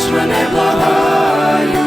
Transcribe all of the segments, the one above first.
Залиш мене благаю,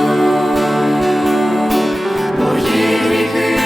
мої гріхи,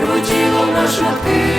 роділо на шматки.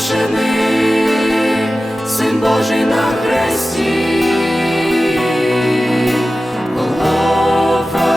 тишини, син Божий на хресті, Голгофа,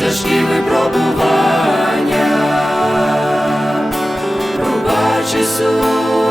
тяжкі випробування, пробач Ісус.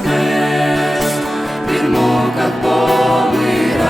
воскрес, він муках помирав,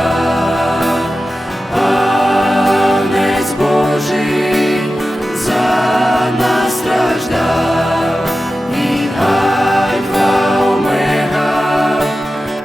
Божий за нас страждав, і альфа омега,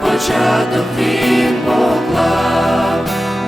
початок він поклав,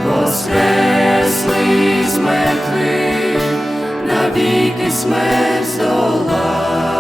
воскресли з навіки смерть здолав.